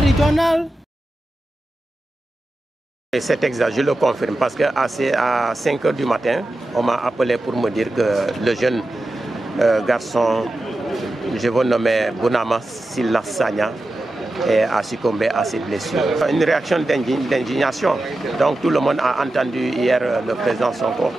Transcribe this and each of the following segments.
Méridional. Et cet exact, je le confirme parce qu'à à 5 h du matin, on m'a appelé pour me dire que le jeune euh, garçon, je vais nommer Bonama Silasanya, a succombé à ses blessures. Une réaction d'indignation. Donc tout le monde a entendu hier euh, le président Sonko.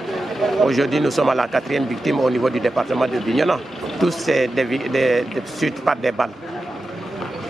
Aujourd'hui, nous sommes à la quatrième victime au niveau du département de Bignona. Tous c'est des, suites par des balles.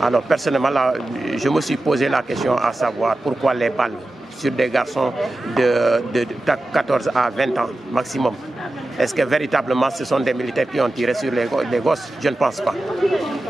Alors personnellement, je me suis posé la question à savoir pourquoi les balles sur des garçons de, 14 à 20 ans maximum. Est-ce que véritablement ce sont des militaires qui ont tiré sur les, gosses? Je ne pense pas.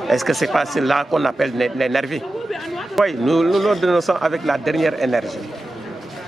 Est-ce que c'est pas cela qu'on appelle l'énergie Oui, nous, nous dénonçons avec la dernière énergie.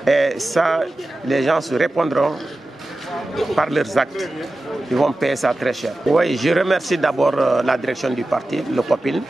Et ça, les gens se répondront par leurs actes. Ils vont payer ça très cher. Oui, je remercie d'abord euh, la direction du parti, le COPIL,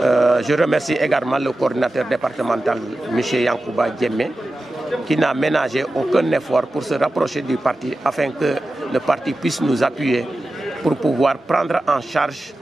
euh, je remercie également le coordinateur départemental, M. Yankouba Djemé, qui n'a ménagé aucun effort pour se rapprocher du parti afin que le parti puisse nous appuyer pour pouvoir prendre en charge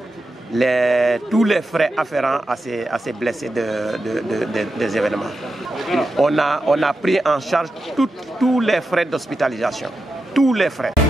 tous les frais afférents à ces, blessés des événements. On a pris en charge tous les frais d'hospitalisation, tous les frais.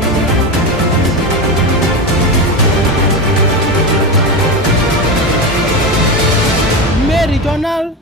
regional.